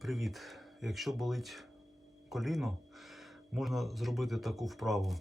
Привіт! Якщо болить коліно, можна зробити таку вправу.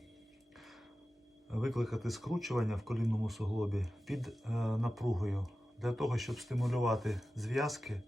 Викликати скручування в колінному суглобі під е, напругою для того, щоб стимулювати зв'язки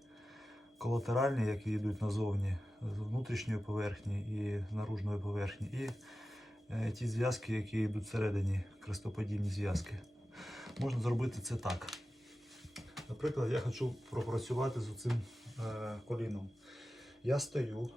колатеральні, які йдуть назовні, з внутрішньої поверхні і з наружної поверхні, і е, ті зв'язки, які йдуть всередині, крестоподібні зв'язки. Можна зробити це так. Наприклад, я хочу пропрацювати з цим коліном. Я стою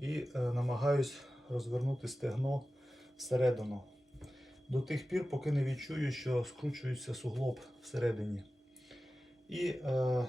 і е, намагаюсь розвернути стегно всередину. До тих пір, поки не відчую, що скручується суглоб всередині. І е, е,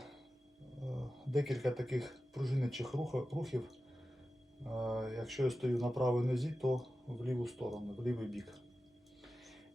декілька таких пружиничих рухів. Е, якщо я стою на правій нозі, то в ліву сторону, в лівий бік.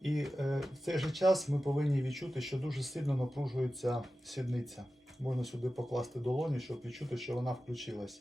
І е, в цей же час ми повинні відчути, що дуже сильно напружується сідниця. Можна сюди покласти долоню, щоб відчути, що вона включилась.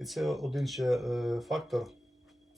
І це один ще е, фактор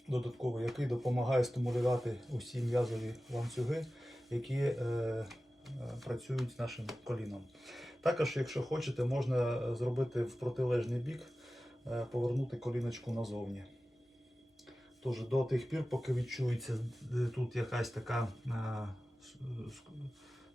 додатковий, який допомагає стимулювати усі м'язові ланцюги, які е, е, працюють нашим коліном. Також, якщо хочете, можна зробити в протилежний бік, повернути коліночку назовні. Тож до тих пір, поки відчується тут якась така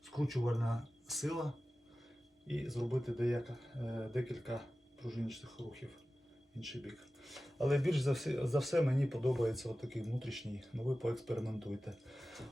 скручувальна сила, і зробити деяка, е, декілька пружинічних рухів в інший бік. Але більш за все, за все мені подобається отакий внутрішній, ну ви поекспериментуйте.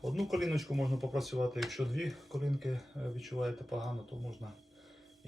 Одну коліночку можна попрацювати, якщо дві колінки е, відчуваєте погано, то можна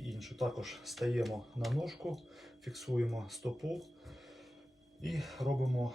іншу. Також стаємо на ножку, фіксуємо стопу і робимо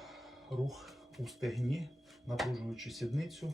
рух у стегні, напружуючи сідницю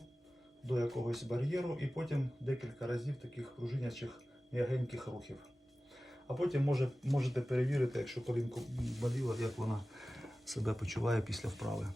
до якогось бар'єру, і потім декілька разів таких пружинячих м'ягеньких рухів. А потім може, можете перевірити, якщо колінку боліло, як вона себе почуває після вправи.